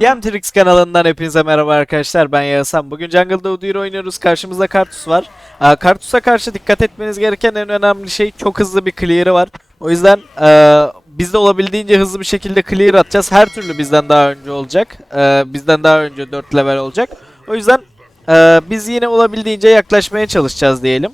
Yamtrix kanalından hepinize merhaba arkadaşlar ben Yağızhan. Bugün Jungle'da Udyr oynuyoruz. Karşımızda Kartus var. Kartus'a karşı dikkat etmeniz gereken en önemli şey çok hızlı bir clear'ı var. O yüzden ee, biz de olabildiğince hızlı bir şekilde clear atacağız. Her türlü bizden daha önce olacak. Ee, bizden daha önce 4 level olacak. O yüzden ee, biz yine olabildiğince yaklaşmaya çalışacağız diyelim.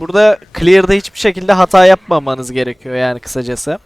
Burada clear'da hiçbir şekilde hata yapmamanız gerekiyor yani kısacası.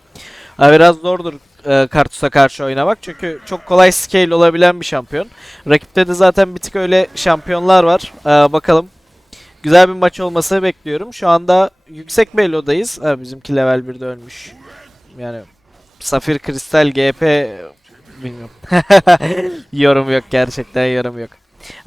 Biraz zordur e, Kartus'a karşı oynamak. Çünkü çok kolay scale olabilen bir şampiyon. Rakipte de zaten bir tık öyle şampiyonlar var. Ee, bakalım. Güzel bir maç olmasını bekliyorum. Şu anda yüksek belodayız. Ha, bizimki level 1'de ölmüş. Yani Safir Kristal GP bilmiyorum. yorum yok gerçekten yorum yok.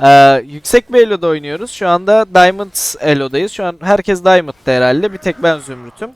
Ee, yüksek bir eloda oynuyoruz. Şu anda Diamond elodayız. Şu an herkes Diamond'da herhalde. Bir tek ben Zümrüt'üm.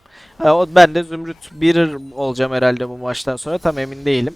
Ben de Zümrüt 1 olacağım herhalde bu maçtan sonra. Tam emin değilim.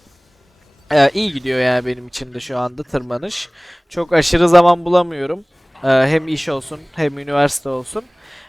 Ee, iyi gidiyor yani benim için de şu anda tırmanış. Çok aşırı zaman bulamıyorum. Ee, hem iş olsun hem üniversite olsun.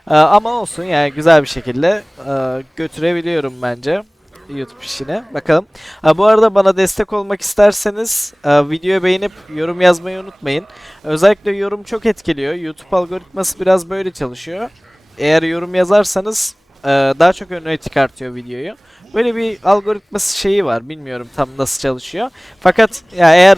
Ee, ama olsun yani güzel bir şekilde e, götürebiliyorum bence YouTube işine. Bakalım. Ha, bu arada bana destek olmak isterseniz e, videoyu beğenip yorum yazmayı unutmayın. Özellikle yorum çok etkiliyor. YouTube algoritması biraz böyle çalışıyor. Eğer yorum yazarsanız e, daha çok öne çıkartıyor videoyu. Böyle bir algoritması şeyi var. Bilmiyorum tam nasıl çalışıyor. Fakat ya eğer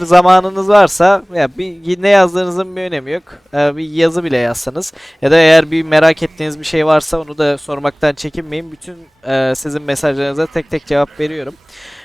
zamanınız varsa ya bir ne yazdığınızın bir önemi yok. E, bir yazı bile yazsanız ya da eğer bir merak ettiğiniz bir şey varsa onu da sormaktan çekinmeyin. Bütün e, sizin mesajlarınıza tek tek cevap veriyorum.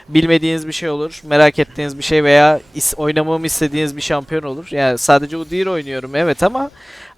Bilmediğiniz bir şey olur, merak ettiğiniz bir şey veya is- oynamamı istediğiniz bir şampiyon olur. Yani sadece Udyr oynuyorum evet ama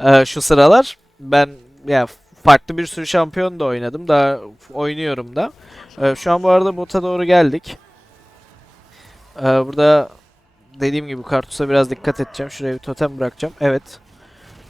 e, şu sıralar ben ya farklı bir sürü şampiyon da oynadım. Daha oynuyorum da. Ee, şu an bu arada bota doğru geldik. Ee, burada dediğim gibi Kartus'a biraz dikkat edeceğim. Şuraya bir totem bırakacağım. Evet.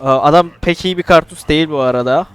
Ee, adam pek iyi bir Kartus değil bu arada.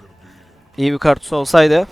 İyi bir Kartus olsaydı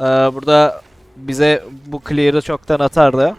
ee, burada bize bu clear'ı çoktan atardı.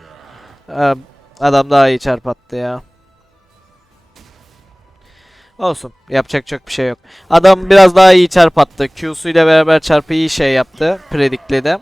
Ee, adam daha iyi çarp attı ya. Olsun. Yapacak çok bir şey yok. Adam biraz daha iyi çarp attı. Q'su ile beraber çarpı iyi şey yaptı. Predict'le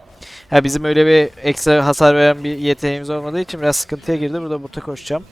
Ha bizim öyle bir ekstra hasar veren bir yeteneğimiz olmadığı için biraz sıkıntıya girdi. Burada burada koşacağım.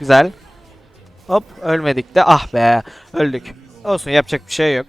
Güzel. Hop ölmedik de ah be öldük. Olsun yapacak bir şey yok.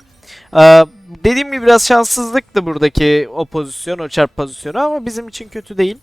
Ee, dediğim gibi biraz şanssızlıktı buradaki o pozisyon, o çarp pozisyonu ama bizim için kötü değil.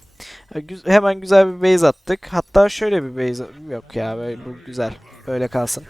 Ee, hemen güzel bir base attık. Hatta şöyle bir base yok ya böyle bu güzel. Böyle kalsın.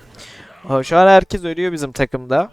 Şu an herkes ölüyor bizim takımda.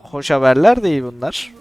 Hoş haberler değil bunlar.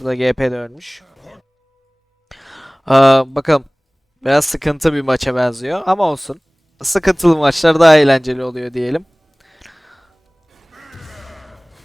Burada GP de ölmüş. Aa, bakalım. Biraz sıkıntı bir maça benziyor ama olsun. Sıkıntılı maçlar daha eğlenceli oluyor diyelim.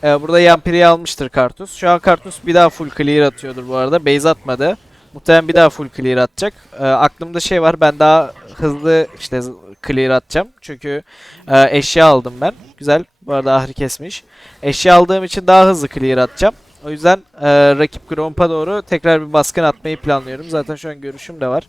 Ee, burada Yampiri almıştır Kartus. Şu an Kartus bir daha full clear atıyordur bu arada. Base atmadı. Muhtemelen bir daha full clear atacak. Ee, aklımda şey var. Ben daha hızlı işte clear atacağım. Çünkü e, eşya aldım ben. Güzel. Bu arada ahri kesmiş. Eşya aldığım için daha hızlı clear atacağım. O yüzden e, rakip Gromp'a doğru tekrar bir baskın atmayı planlıyorum. Zaten şu an görüşüm de var.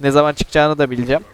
Ne zaman çıkacağını da bileceğim.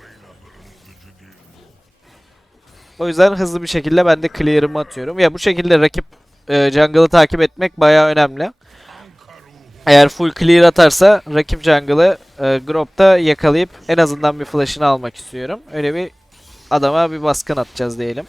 O yüzden hızlı bir şekilde ben de clear'ımı atıyorum. Ya bu şekilde rakip e, jungle'ı takip etmek bayağı önemli. Eğer full clear atarsa rakip jungle'ı e, Grop'ta yakalayıp en azından bir flash'ını almak istiyorum. Öyle bir adama bir baskın atacağız diyelim.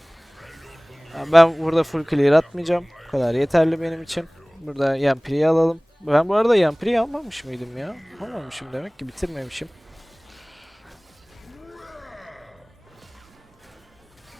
Ben burada full clear atmayacağım. Bu kadar yeterli benim için. Burada Yampiri'yi alalım. Ben bu arada Yampiri'yi almamış mıydım ya? Almamışım demek ki bitirmemişim.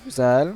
Güzel.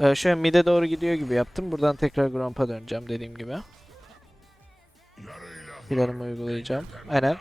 Ee, şöyle mid'e doğru gidiyor gibi yaptım. Buradan tekrar Gromp'a döneceğim dediğim gibi. Planımı uygulayacağım. Aynen.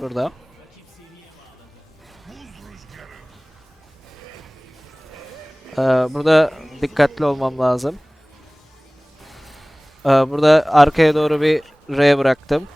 Burada. Ee, burada dikkatli olmam lazım. Ee, burada arkaya doğru bir R bıraktım.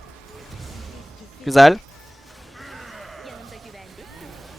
Güzel.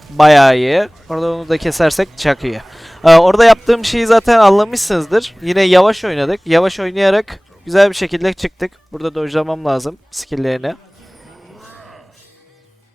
Bayağı iyi. Orada onu da kesersek çok iyi. Ee, orada yaptığım şeyi zaten anlamışsınızdır. Yine yavaş oynadık. Yavaş oynayarak güzel bir şekilde çıktık. Burada dojlamam lazım skill'lerini.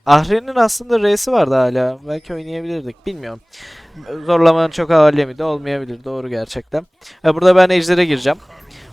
Ahri'nin aslında R'si vardı hala. Belki oynayabilirdik. Bilmiyorum. Zorlamanın çok alemi de olmayabilir. Doğru gerçekten. Ee, burada ben Ejder'e gireceğim.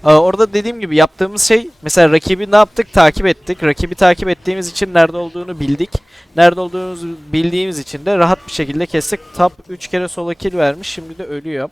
Ee, orada dediğim gibi yaptığımız şey mesela rakibi ne yaptık? Takip ettik. Rakibi takip ettiğimiz için nerede olduğunu bildik. Nerede olduğumuzu bildiğimiz için de rahat bir şekilde kestik. Top 3 kere sola kill vermiş. Şimdi de ölüyor.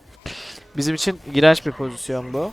Bizim için iğrenç bir pozisyon bu.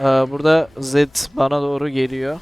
Ee, burada Zed bana doğru geliyor.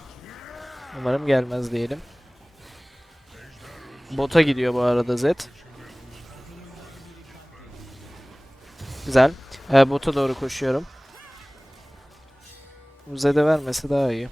Umarım gelmez diyelim. Bota gidiyor bu arada Zed. Güzel. Ee, bota doğru koşuyorum. Zed'e vermesi daha iyi.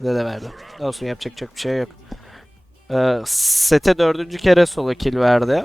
Zed'e verdi. Olsun yapacak çok bir şey yok. Ee, sete dördüncü kere sola kill verdi.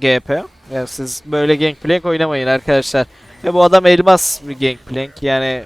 GP. Yani siz böyle Gangplank oynamayın arkadaşlar. Ve bu adam elmas bir Gangplank. Yani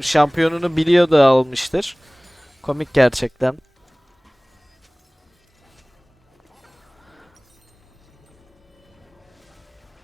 şampiyonunu biliyor da almıştır. Komik gerçekten.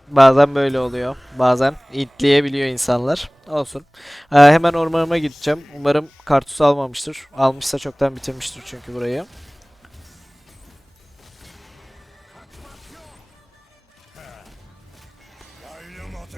Bazen böyle oluyor. Bazen intleyebiliyor insanlar. Olsun. Ee, hemen ormanıma gideceğim. Umarım kartusu almamıştır. Almışsa çoktan bitirmiştir çünkü burayı.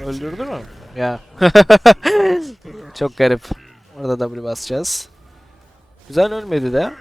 Öldürdü mü? Ya. Çok garip. Orada W basacağız. Güzel ölmedi de.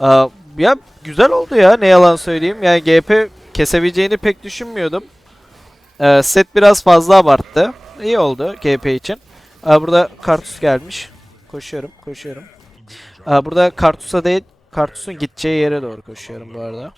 Aa, ya güzel oldu ya ne yalan söyleyeyim. Yani GP kesebileceğini pek düşünmüyordum. Ee, set biraz fazla abarttı. İyi oldu GP için. Aa, burada Kartus gelmiş. Koşuyorum, koşuyorum. Aa, burada Kartus'a değil, Kartus'un gideceği yere doğru koşuyorum bu arada.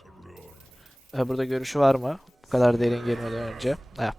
Aa, burada görüşü var mı? Bu kadar derin girmeden önce. Ha.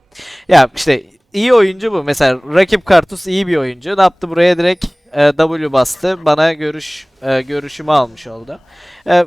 Ya işte iyi oyuncu bu. Mesela rakip Kartus iyi bir oyuncu. Ne yaptı buraya direkt e, W bastı. Bana görüş e, görüşümü almış oldu. E,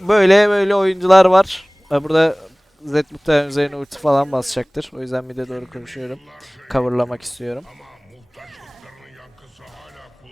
böyle böyle oyuncular var. Burada Z muhtemelen üzerine ulti falan basacaktır. O yüzden bir de doğru konuşuyorum. Coverlamak istiyorum.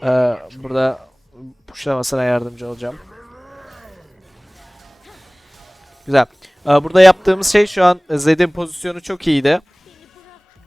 E, burada pushlamasına yardımcı olacağım. Güzel. E, burada yaptığımız şey şu an Zed'in pozisyonu çok iyiydi.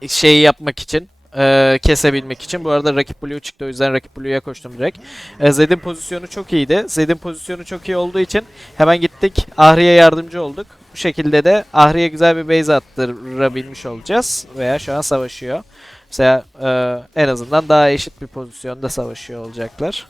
Şeyi yapmak için e, kesebilmek için. Bu arada rakip Blue çıktı o yüzden rakip Blue'ya koştum direkt. E, Zed'in pozisyonu çok iyiydi. Zed'in pozisyonu çok iyi olduğu için hemen gittik Ahri'ye yardımcı olduk. Bu şekilde de Ahri'ye güzel bir base attırabilmiş olacağız. Veya şu an savaşıyor. Mesela e, en azından daha eşit bir pozisyonda savaşıyor olacaklar.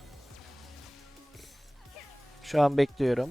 Şu an bekliyorum.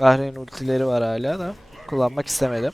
Ahri'nin ultileri var hala da kullanmak istemedim.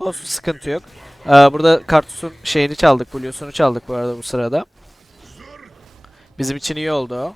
Olsun sıkıntı yok. Ee, burada Kartus'un şeyini çaldık, Blue'sunu çaldık bu arada bu sırada. Bizim için iyi oldu o.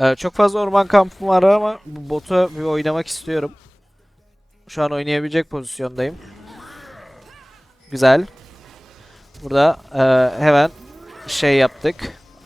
Ee, çok fazla orman kampım var ama bu botu bir oynamak istiyorum. Şu an oynayabilecek pozisyondayım. Güzel. Burada e, hemen şey yaptık.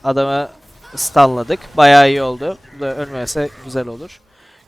Adamı stunladık. Bayağı iyi oldu. Bu da ölmese güzel olur.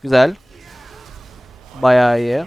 Güzel. Bayağı iyi.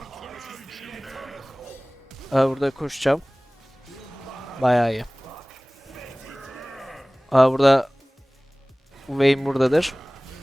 Ee, burada koşacağım. Bayağı iyi. Aa, burada Vayne buradadır.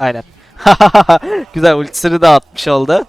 Aynen. Güzel ultisini de atmış oldu.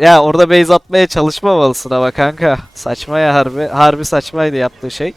ya orada base atmaya çalışmamalısın ama kanka. Saçma ya harbi. Harbi saçmaydı yaptığı şey.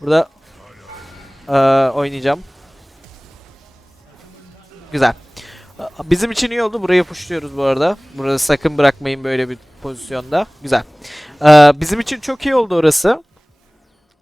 Burada ee, oynayacağım. Güzel. Bizim için iyi oldu. Burayı pushluyoruz bu arada. Burada sakın bırakmayın böyle bir pozisyonda. Güzel. Ee, bizim için çok iyi oldu orası.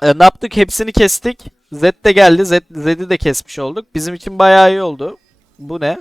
Ee, ne yaptık? Hepsini kestik. Zed de geldi. Zed'i de kesmiş olduk. Bizim için bayağı iyi oldu. Bu ne?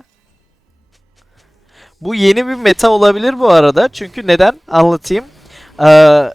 Bu yeni bir meta olabilir bu arada. Çünkü neden? Anlatayım. Ee,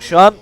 şu an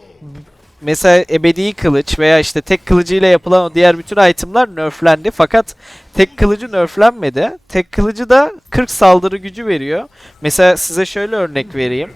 mesela ebedi kılıç veya işte tek kılıcıyla yapılan o diğer bütün itemlar nerflendi. Fakat tek kılıcı nerflenmedi. Tek kılıcı da 40 saldırı gücü veriyor. Mesela size şöyle örnek vereyim.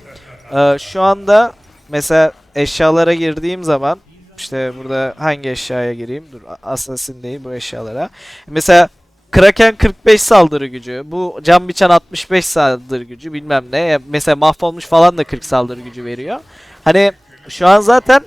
Ee, şu anda mesela eşyalara girdiğim zaman işte burada hangi eşyaya gireyim? Dur Assassin değil bu eşyalara. Mesela Kraken 45 saldırı gücü. Bu cam biçen 65 saldırı gücü bilmem ne. Mesela mahvolmuş falan da 40 saldırı gücü veriyor. Hani şu an zaten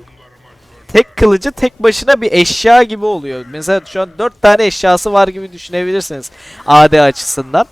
tek kılıcı tek başına bir eşya gibi oluyor. Mesela şu an 4 tane eşyası var gibi düşünebilirsiniz AD açısından.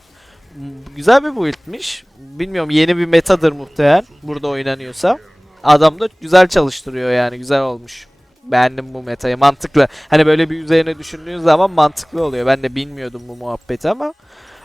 Güzel bir build'miş. Bilmiyorum yeni bir metadır muhtemelen burada oynanıyorsa. Adam da güzel çalıştırıyor yani güzel olmuş. Beğendim bu metayı mantıklı. Hani böyle bir üzerine düşündüğün zaman mantıklı oluyor. Ben de bilmiyordum bu muhabbeti ama.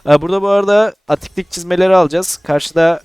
Ee, burada bu arada atiklik çizmeleri alacağız. Karşıda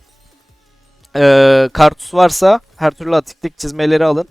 Ee, Kartus varsa her türlü atiklik çizmeleri alın.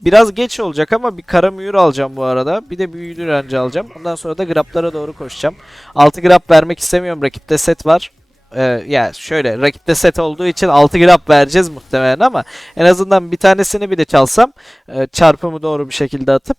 Biraz geç olacak ama bir kara mühür alacağım bu arada. Bir de büyülü direnci alacağım. Ondan sonra da graplara doğru koşacağım. 6 grap vermek istemiyorum. Rakipte set var. Ee, ya şöyle rakipte set olduğu için 6 grap vereceğiz muhtemelen ama en azından bir tanesini bile çalsam e, çarpımı doğru bir şekilde atıp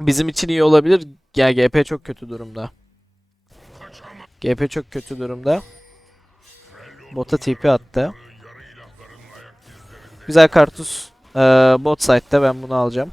bizim için iyi olabilir. Ya GP çok kötü durumda. GP çok kötü durumda. Bota TP attı. Güzel kartus. Ee, bot side'da ben bunu alacağım.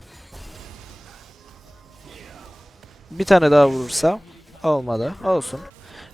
Bir tane daha vurursa olmadı. Olsun.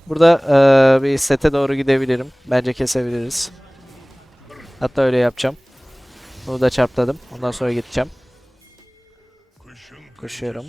Burada ee, bir sete doğru gidebilirim. Bence kesebiliriz. Hatta öyle yapacağım. Bunu da çarpladım. Ondan sonra gideceğim. Koşuyorum.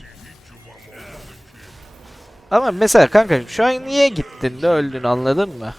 Ama mesela kanka şu an niye gittin de öldün anladın mı?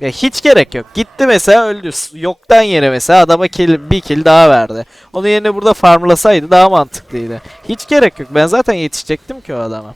Ya hiç gerek yok. Gitti mesela öldü. Yoktan yere mesela adama kill, bir kill daha verdi. Onun yerine burada farmlasaydı daha mantıklıydı. Hiç gerek yok. Ben zaten yetişecektim ki o adama.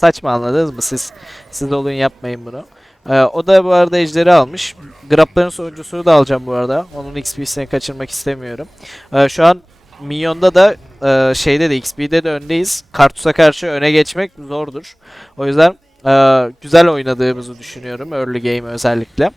Saçma anladınız mı siz? Siz olun yapmayın bunu. Ee, o da bu arada ejderi almış. Grapların sonuncusunu da alacağım bu arada. Onun XP'sini kaçırmak istemiyorum. Ee, şu an Minyon'da da e, şeyde de XP'de de öndeyiz. Kartus'a karşı öne geçmek zordur. O yüzden e, güzel oynadığımızı düşünüyorum early game özellikle.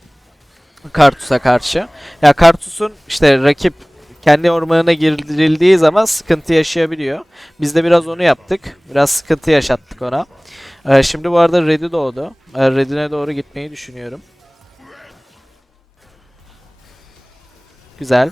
Kartus'a karşı. Ya Kartus'un işte rakip kendi ormanına girildiği zaman sıkıntı yaşayabiliyor. Biz de biraz onu yaptık. Biraz sıkıntı yaşattık ona. Ee, şimdi bu arada Red'i doğdu. Ee, Red'ine doğru gitmeyi düşünüyorum. Güzel.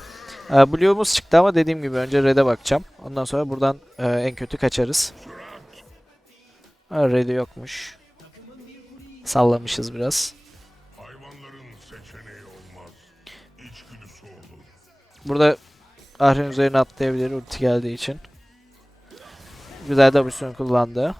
Ee, Blue'umuz çıktı ama dediğim gibi önce Red'e bakacağım. Ondan sonra buradan e, en kötü kaçarız. Ha, Red'i yokmuş. Sallamışız biraz. Burada Ahren üzerine atlayabilir ulti geldiği için. Güzel W'sunu kullandı.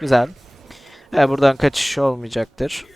Güzel. E, buradan kaçış olmayacaktır.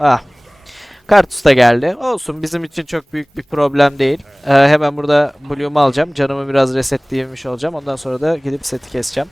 Ah. Kartus da geldi. Olsun bizim için çok büyük bir problem değil. Ee, hemen burada Bloom'u alacağım. Canımı biraz resetleyemiş olacağım. Ondan sonra da gidip seti keseceğim.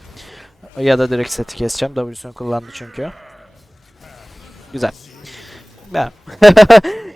Ya da direkt seti keseceğim. W'sunu kullandı çünkü. Güzel. Ya.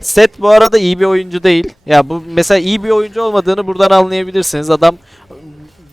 Set bu arada iyi bir oyuncu değil. Ya bu mesela iyi bir oyuncu olmadığını buradan anlayabilirsiniz. Adam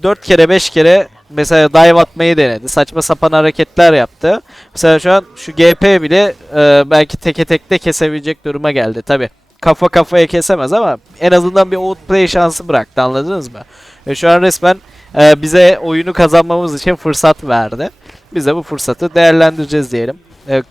4 kere 5 kere mesela dive atmayı denedi. Saçma sapan hareketler yaptı. Mesela şu an şu GP bile e, belki teke tekte kesebilecek duruma geldi. Tabi kafa kafaya kesemez ama en azından bir outplay şansı bıraktı anladınız mı? Ve şu an resmen e, bize oyunu kazanmamız için fırsat verdi. Biz de bu fırsatı değerlendireceğiz diyelim. E,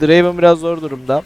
Draven biraz zor durumda.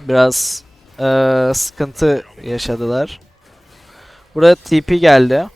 Biraz e, sıkıntı yaşadılar. Burada TP geldi.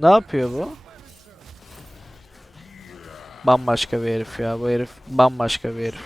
Ne yapıyor bu? Bambaşka bir herif ya. Bu herif bambaşka bir herif.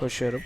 Koşuyorum.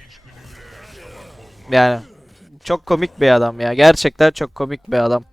Yani çok komik bir adam ya. Gerçekten çok komik bir adam.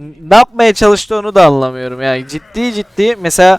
Ne yapmaya çalıştı onu da anlamıyorum. Yani ciddi ciddi mesela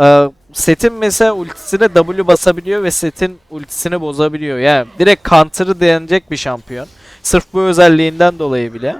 e, setin mesela ultisine W basabiliyor ve setin ultisini bozabiliyor. Yani direkt counter'ı denecek bir şampiyon. Sırf bu özelliğinden dolayı bile.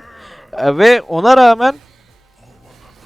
E, Ve ona rağmen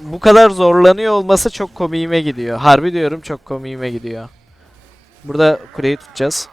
bu kadar zorlanıyor olması çok komiğime gidiyor. Harbi diyorum çok komiğime gidiyor. Burada kuleyi tutacağız.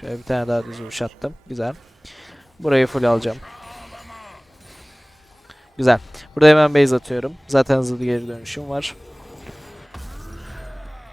Şöyle bir tane daha düz vuruş. Güzel. Burayı full alacağım. Güzel. Burada hemen base atıyorum. Zaten hızlı geri dönüşüm var.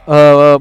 Ee,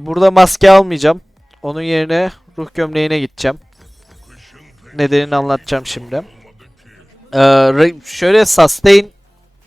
burada maske almayacağım. Onun yerine ruh gömleğine gideceğim. Nedenini anlatacağım şimdi. Ee, şöyle sustain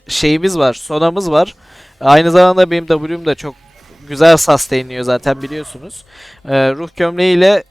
şeyimiz var, sonamız var. Aynı zamanda benim W'm de çok güzel sustainliyor zaten biliyorsunuz. Ee, ruh gömleğiyle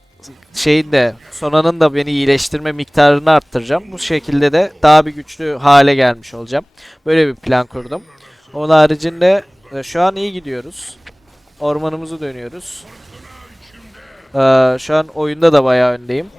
şeyin de sonanın da beni iyileştirme miktarını arttıracağım. Bu şekilde de daha bir güçlü hale gelmiş olacağım. Böyle bir plan kurdum. Onun haricinde e, şu an iyi gidiyoruz. Ormanımızı dönüyoruz. Ee, şu an oyunda da bayağı öndeyim.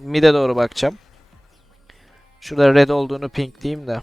Mid'e doğru bakacağım. Şurada red olduğunu pink diyeyim de.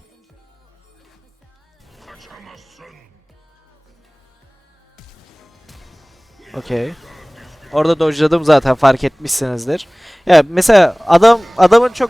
Okey. Orada dodge'ladım zaten fark etmişsinizdir. Ya mesela adam adamın çok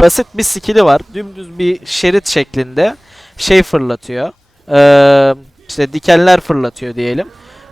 basit bir skill'i var. Dümdüz bir şerit şeklinde şey fırlatıyor. Ee, işte dikenler fırlatıyor diyelim.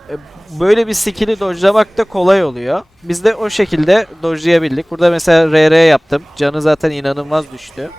E, Böyle bir skill'i dodge'lamak da kolay oluyor. Biz de o şekilde dodge'layabildik. Burada mesela RR yaptım. Canı zaten inanılmaz düştü.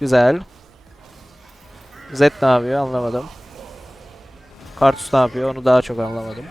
Güzel. Z ne yapıyor anlamadım. Kartus ne yapıyor onu daha çok anlamadım.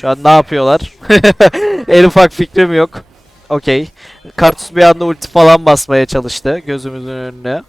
Şu an ne yapıyorlar? en ufak fikrim yok. Okey. Kartus bir anda ulti falan basmaya çalıştı gözümüzün önüne.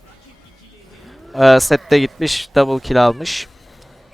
Ee, sette gitmiş. Double kill almış.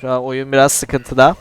Şu an oyun biraz sıkıntıda.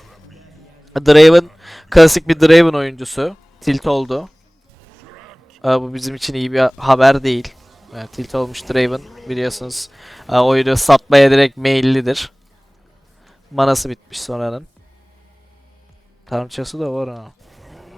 Draven klasik bir Draven oyuncusu. Tilt oldu. Ee, bu bizim için iyi bir haber değil. Yani tilt olmuş Draven biliyorsunuz. Ee, oyunu satmaya direkt meyillidir. Manası bitmiş sonranın. Tanrıçası da var ha.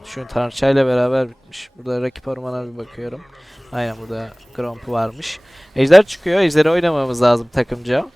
Şu tanrıçayla beraber bitmiş. Burada rakip ormana bir bakıyorum. Aynen burada Gromp varmış. Ejder çıkıyor. Ejder'i oynamamız lazım takımca.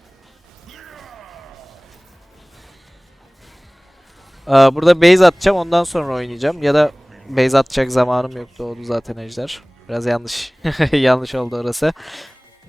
Ee, burada base atacağım ondan sonra oynayacağım. Ya da base atacak zamanım yok doğdu zaten Ejder. Biraz yanlış. yanlış oldu orası.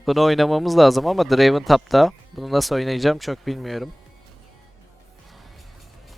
Bunu oynamamız lazım ama Draven tapta. Bunu nasıl oynayacağım çok bilmiyorum.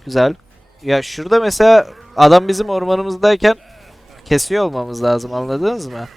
Güzel. Ya şurada mesela adam bizim ormanımızdayken kesiyor olmamız lazım anladınız mı?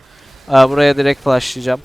Aa, buraya direkt flashlayacağım.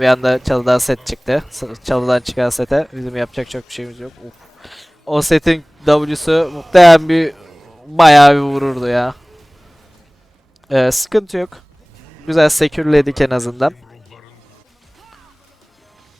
Bir anda çalıdan set çıktı. Çalıdan çıkan sete bizim yapacak çok bir şeyimiz yok. Uf. O setin W'su muhtemelen bir bayağı bir vururdu ya. Ee, sıkıntı yok. Güzel secureledik en azından.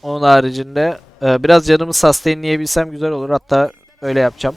Onun haricinde e, biraz canımı sustainleyebilsem güzel olur. Hatta öyle yapacağım.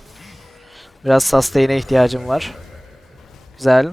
Biraz sustain'e ihtiyacım var. Güzel.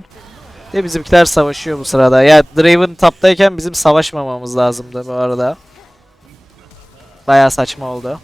De bizimkiler savaşıyor bu sırada. Ya Draven taptayken bizim savaşmamamız lazımdı bu arada. Bayağı saçma oldu.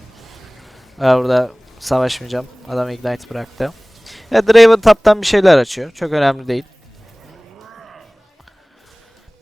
Ha, burada savaşmayacağım. Adam ignite bıraktı. Ya Draven taptan bir şeyler açıyor. Çok önemli değil.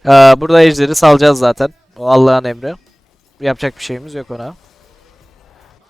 Aa, burada ejderi salacağız zaten. O Allah'ın emri. Yapacak bir şeyimiz yok ona.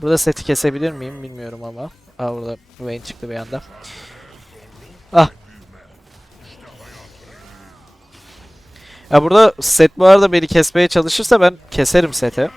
Burada seti kesebilir miyim bilmiyorum ama. Aa burada Vayne çıktı bir anda. Ah. Ya burada set bu arada beni kesmeye çalışırsa ben keserim seti.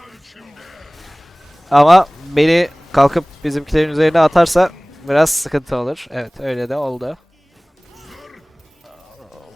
Ama beni kalkıp bizimkilerin üzerine atarsa biraz sıkıntı olur. Evet öyle de oldu.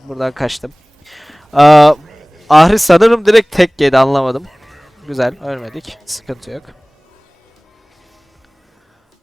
Buradan kaçtım. Aa, Ahri sanırım direkt tek yedi anlamadım. Güzel ölmedik. Sıkıntı yok.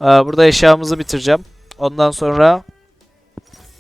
Aa, burada eşyamızı bitireceğim. Ondan sonra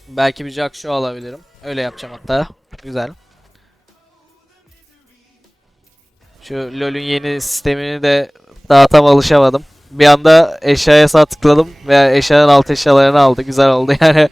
belki bir Jack Show alabilirim. Öyle yapacağım hatta. Güzel. Şu LoL'ün yeni sistemini de daha tam alışamadım. Bir anda eşyaya sağ tıkladım ve eşyanın alt eşyalarını aldı. Güzel oldu yani.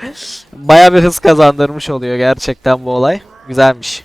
Baya bir hız kazandırmış oluyor gerçekten bu olay. Güzelmiş.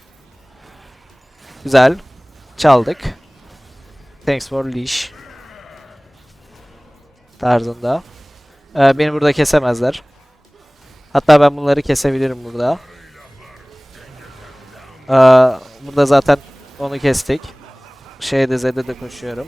Güzel. Çaldık. Thanks for leash. Tarzında. Ee, beni burada kesemezler. Hatta ben bunları kesebilirim burada. Ee, burada zaten onu kestik. Şeyde Z'de de koşuyorum.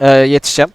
Ee, yetişeceğim.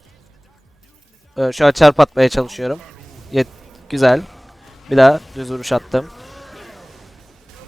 Ee, şu an çarp atmaya çalışıyorum. Yet Güzel. Bir daha düz vuruş attım.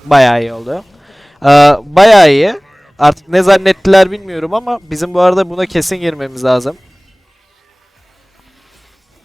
Bayağı iyi oldu. Ee, bayağı iyi. Artık ne zannettiler bilmiyorum ama bizim bu arada buna kesin girmemiz lazım.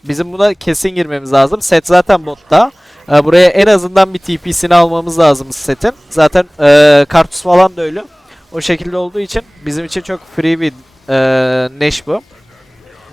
Bizim buna kesin girmemiz lazım. Set zaten botta. Ee, buraya en azından bir TP'sini almamız lazım setin. Zaten ee, Kartus falan da öyle. O şekilde olduğu için bizim için çok free bir ee, Neş bu.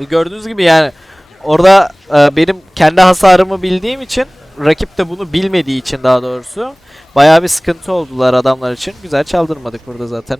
Gördüğünüz gibi yani orada ee, benim kendi hasarımı bildiğim için rakip de bunu bilmediği için daha doğrusu bayağı bir sıkıntı oldular adamlar için. Güzel çaldırmadık burada zaten.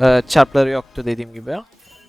Ee, çarpları yoktu dediğim gibi.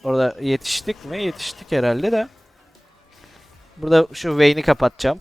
Orada yetiştik mi? Yetiştik herhalde de. Burada şu Vayne'i kapatacağım.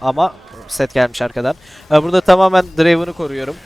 Ama set gelmiş arkadan. Ee, burada tamamen Draven'ı koruyorum.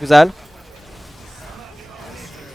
Güzel.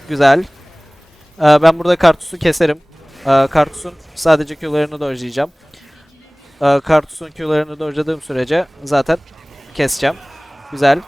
Güzel. Ee, ben burada Kartus'u keserim. Ee, Kartus'un sadece Q'larını dojlayacağım. Kartus'un Q'larını dojladığım sürece zaten keseceğim. Güzel.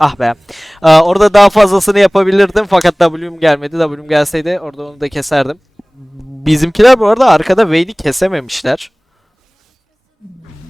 Ah be. Orada daha fazlasını yapabilirdim fakat W'm gelmedi. W'm gelseydi orada onu da keserdim. Bizimkiler bu arada arkada Vayne'i kesememişler.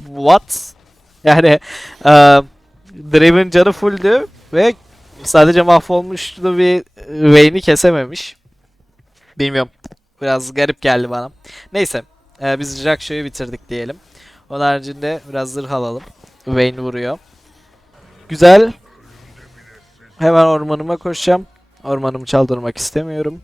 What? Yani e, Draven canı fulldü. Ve sadece mahvolmuştu bir Vayne'i kesememiş. Bilmiyorum. Biraz garip geldi bana. Neyse. e, biz Jaksho'yu bitirdik diyelim. Onun haricinde biraz zırh alalım. Vayne vuruyor. Güzel. Hemen ormanıma koşacağım. Ormanımı çaldırmak istemiyorum.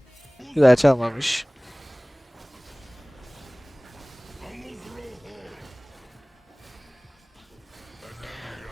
Güzel çalmamış.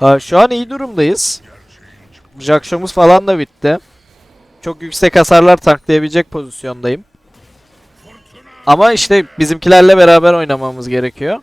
Ha, şu an iyi durumdayız. Jackshot'umuz falan da bitti. Çok yüksek hasarlar tanklayabilecek pozisyondayım. Ama işte bizimkilerle beraber oynamamız gerekiyor.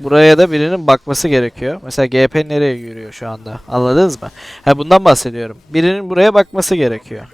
Buraya da birinin bakması gerekiyor. Mesela GP nereye yürüyor şu anda? Anladınız mı? Ha bundan bahsediyorum. Birinin buraya bakması gerekiyor.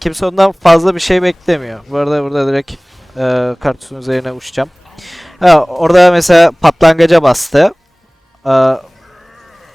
Kimse ondan fazla bir şey beklemiyor. Bu arada burada direkt e, kartusun üzerine uçacağım. Ha, orada mesela patlangaca bastı. Aa,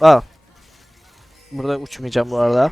aa. Burada uçmayacağım bu arada.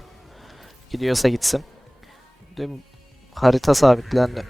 Gidiyorsa gitsin. Mi? Harita sabitlendi.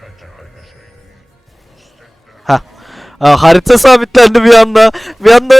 Ha. Aa, harita sabitlendi bir anda. Bir anda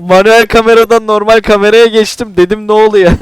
manuel kameradan normal kameraya geçtim. Dedim ne oluyor?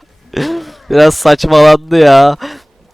Biraz saçmalandı ya.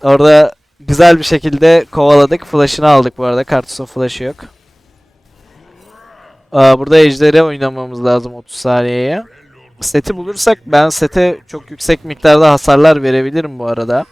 Orada güzel bir şekilde kovaladık. Flash'ını aldık bu arada. Kartusun flash'ı yok. Burada ejderi oynamamız lazım 30 saniyeye. Seti bulursak ben sete çok yüksek miktarda hasarlar verebilirim bu arada.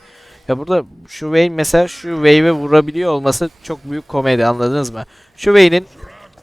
Ya burada şu Vayne mesela şu wave'e vurabiliyor olması çok büyük komedi anladınız mı? Şu Vayne'in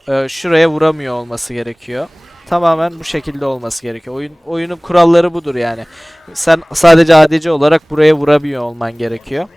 e, şuraya vuramıyor olması gerekiyor. Tamamen bu şekilde olması gerekiyor. Oyun oyunun kuralları budur yani. Sen sadece ADC olarak buraya vuramıyor olman gerekiyor.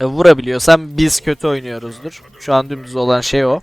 E, vurabiliyorsan biz kötü oynuyoruzdur. Şu an dümdüz olan şey o.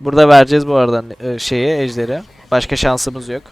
Burada vereceğiz bu arada e, şeyi ejderi. Başka şansımız yok.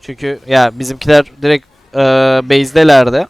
Çünkü ya bizimkiler direkt e, base'delerdi.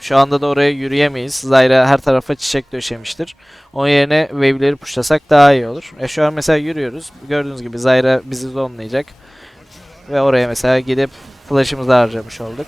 Şu anda da oraya yürüyemeyiz. Zyra her tarafa çiçek döşemiştir. Onun yerine wave'leri pushlasak daha iyi olur. E şu an mesela yürüyoruz. Gördüğünüz gibi Zyra bizi zonlayacak. Ve oraya mesela gidip flash'ımızı harcamış olduk.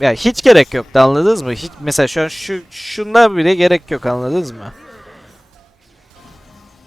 Ya hiç gerek yoktu anladınız mı? Hiç, mesela şu an şu şunda bile gerek yok anladınız mı?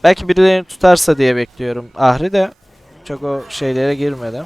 Belki birilerini tutarsa diye bekliyorum. Ahri de çok o şeylere girmedi.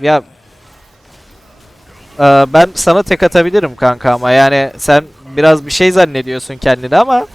Ya Ee, ben sana tek atabilirim kanka ama yani sen biraz bir şey zannediyorsun kendini ama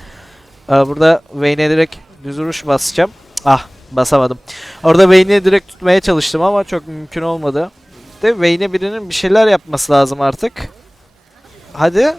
e, burada Vayne'e direkt düz vuruş basacağım. Ah basamadım. Orada Vayne'i direkt tutmaya çalıştım ama çok mümkün olmadı. De Vayne'e birinin bir şeyler yapması lazım artık. Hadi.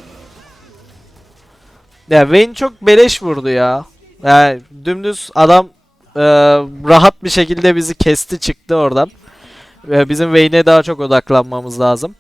Ya Vayne çok beleş vurdu ya. Yani dümdüz adam e, rahat bir şekilde bizi kesti çıktı oradan. Ve bizim Vayne'e daha çok odaklanmamız lazım.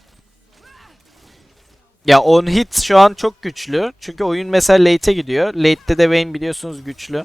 Ya on hit şu an çok güçlü. Çünkü oyun mesela late'e gidiyor. Late'de de Vayne biliyorsunuz güçlü.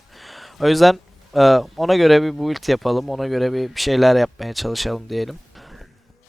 O yüzden e, ona göre bir build yapalım. Ona göre bir, bir şeyler yapmaya çalışalım diyelim.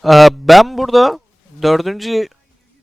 E, ben burada dördüncü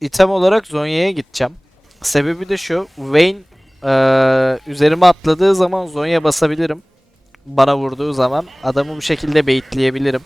item olarak Zonya'ya gideceğim. Sebebi de şu. Vayne e, üzerime atladığı zaman Zonya basabilirim. Bana vurduğu zaman adamı bu şekilde baitleyebilirim.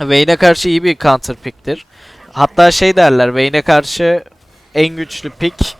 Vayne'e karşı iyi bir counter pick'tir. Hatta şey derler Vayne'e karşı en güçlü pick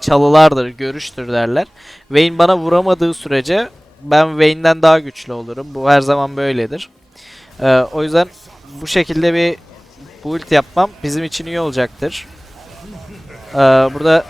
çalılardır, görüştür derler. Vayne bana vuramadığı sürece ben Vayne'den daha güçlü olurum. Bu her zaman böyledir. Ee, o yüzden bu şekilde bir build yapmam bizim için iyi olacaktır. Ee, burada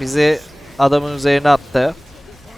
bizi adamın üzerine attı.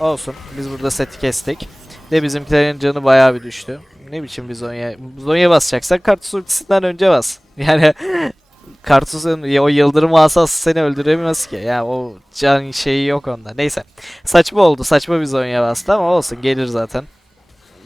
Olsun. Biz burada seti kestik. De bizimkilerin canı bayağı bir düştü. Ne biçim bir Zonya? Zonya basacaksan Kartus ultisinden önce bas. Yani Kartus'un o yıldırım asası seni öldüremez ki. Ya o can şeyi yok onda. Neyse. Saçma oldu. Saçma bir Zonya bastı ama olsun gelir zaten.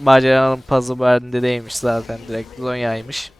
Maceranın bu halinde değilmiş zaten. Direkt Zonya'ymış.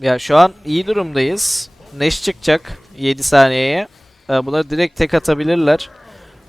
Ya şu an iyi durumdayız. Neş çıkacak 7 saniyeye. Ee, buna direkt tek atabilirler.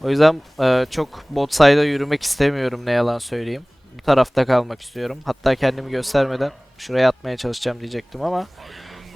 O yüzden e, çok bot side'a yürümek istemiyorum ne yalan söyleyeyim. Bu tarafta kalmak istiyorum. Hatta kendimi göstermeden şuraya atmaya çalışacağım diyecektim ama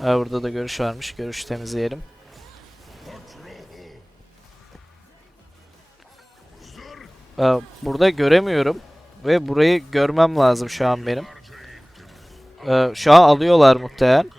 e, burada da görüş varmış. Görüşü temizleyelim. E, burada göremiyorum ve burayı görmem lazım şu an benim. E, şu an alıyorlar muhtemelen.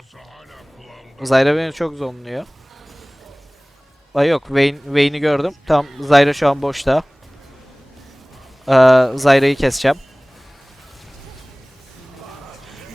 Zyra beni çok zonluyor. Ay yok Vayne, gördüm. Tam Zyra şu an boşta. Ee, Zyra'yı keseceğim.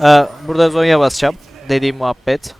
Ee, burada Zonya basacağım. Dediğim muhabbet.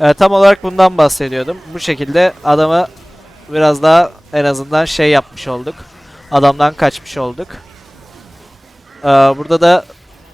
Ee, tam olarak bundan bahsediyordum. Bu şekilde adamı biraz daha en azından şey yapmış olduk. Adamdan kaçmış olduk. Ee, burada da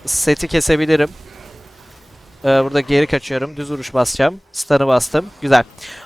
seti kesebilirim. Ee, burada geri kaçıyorum. Düz vuruş basacağım. Stun'ı bastım. Güzel.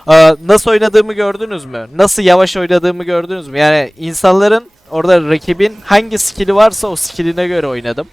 Ee, nasıl oynadığımı gördünüz mü? Nasıl yavaş oynadığımı gördünüz mü? Yani insanların orada rakibin hangi skill'i varsa o skill'ine göre oynadım.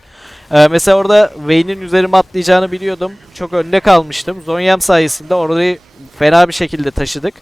Ee, mesela orada Vayne'in üzerime atlayacağını biliyordum. Çok önde kalmıştım. Zonyam sayesinde orayı fena bir şekilde taşıdık.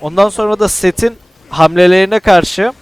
Ondan sonra da setin hamlelerine karşı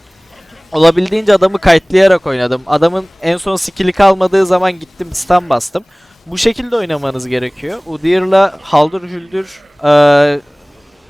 olabildiğince adamı kayıtlayarak oynadım. Adamın en son skill'i kalmadığı zaman gittim stun bastım. Bu şekilde oynamanız gerekiyor. Udyr'la haldır hüldür eee,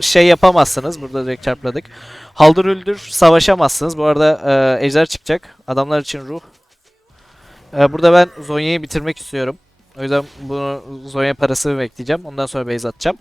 şey yapamazsınız. Burada direkt çarpladık. Haldır hüldür savaşamazsınız. Bu arada eee, ejder çıkacak. Adamlar için ruh. Eee, burada ben Zonya'yı bitirmek istiyorum. O yüzden bunu Zonya parasını bekleyeceğim. Ondan sonra base atacağım.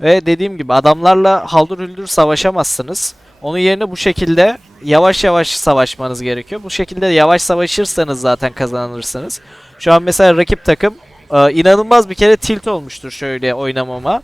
Ve dediğim gibi adamlarla haldır hüldür savaşamazsınız. Onun yerine bu şekilde yavaş yavaş savaşmanız gerekiyor. Bu şekilde yavaş savaşırsanız zaten kazanırsınız. Şu an mesela rakip takım e, inanılmaz bir kere tilt olmuştur şöyle oynamama.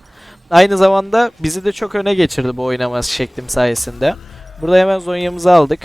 Aynı zamanda bizi de çok öne geçirdi bu oynama şeklim sayesinde. Burada hemen Zonya'mızı aldık.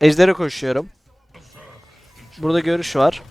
Ejder'e koşuyorum. Burada görüş var.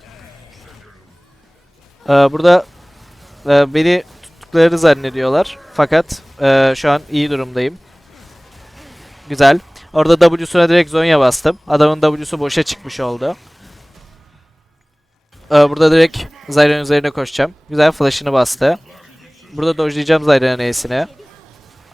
Ee, burada e, beni tuttuklarını zannediyorlar. Fakat e, şu an iyi durumdayım. Güzel. Orada W'suna direkt Zonya bastım. Adamın W'su boşa çıkmış oldu. Ee, burada direkt Zyra'nın üzerine koşacağım. Güzel flash'ını bastı. Burada dodge'layacağım Zyra'nın E'sini.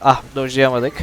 Ah dodge'layamadık.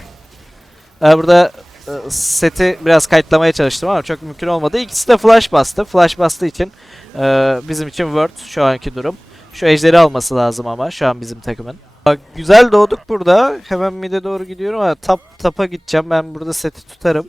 Ee, burada e, seti biraz kayıtlamaya çalıştım ama çok mümkün olmadı. İkisi de flash bastı. Flash bastığı için e, bizim için word şu anki durum. Şu ejderi alması lazım ama şu an bizim takımın. Bak güzel doğduk burada. Hemen mid'e doğru gidiyorum ama tap tapa gideceğim. Ben burada seti tutarım.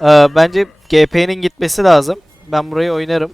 Ee, bence GP'nin gitmesi lazım. Ben burayı oynarım.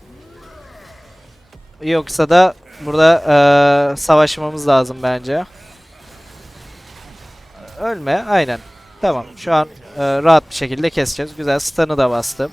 Yoksa da burada eee, savaşmamız lazım bence. Ölme, aynen. Tamam, şu an eee, rahat bir şekilde keseceğiz. Güzel, stun'ı da bastım.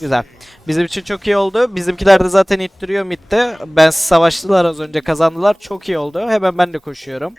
Güzel. Bizim için çok iyi oldu. Bizimkiler de zaten ittiriyor midde. Ben savaştılar az önce kazandılar. Çok iyi oldu. Hemen ben de koşuyorum.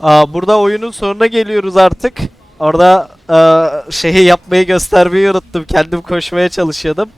Aa, burada oyunun sonuna geliyoruz artık. Orada eee, şeyi yapmayı göstermeyi unuttum. Kendim koşmaya çalışıyordum.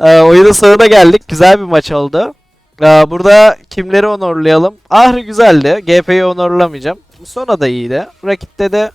Eee, oyunun sonuna geldik. Güzel bir maç oldu. Eee, burada kimleri onorlayalım? Ahri güzeldi. GP'yi onorlamayacağım. Sona da iyiydi. Rakipte de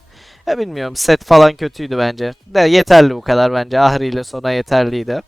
ya bilmiyorum set falan kötüydü bence. De yeterli bu kadar bence. Ahri ile Sona yeterliydi.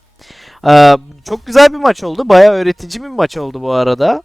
Eee, çok güzel bir maç oldu. Bayağı öğretici bir maç oldu bu arada.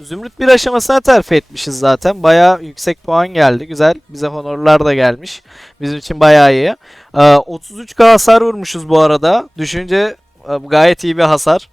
Zümrüt bir aşamasına terfi etmişiz zaten. Bayağı yüksek puan geldi. Güzel. Bize honorlar da gelmiş. Bizim için bayağı iyi. Ee, 33k hasar vurmuşuz bu arada. Düşünce e, gayet iyi bir hasar.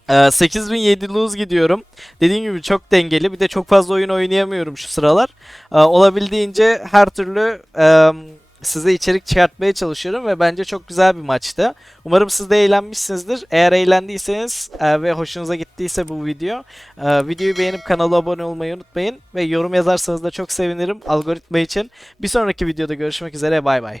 Ee, 8007 lose gidiyorum. Dediğim gibi çok dengeli. Bir de çok fazla oyun oynayamıyorum şu sıralar. Ee, olabildiğince her türlü e, size içerik çıkartmaya çalışıyorum ve bence çok güzel bir maçtı. Umarım siz de eğlenmişsinizdir. Eğer eğlendiyseniz e, ve hoşunuza gittiyse bu video, e, videoyu beğenip kanala abone olmayı unutmayın ve yorum yazarsanız da çok sevinirim algoritma için. Bir sonraki videoda görüşmek üzere bay bay.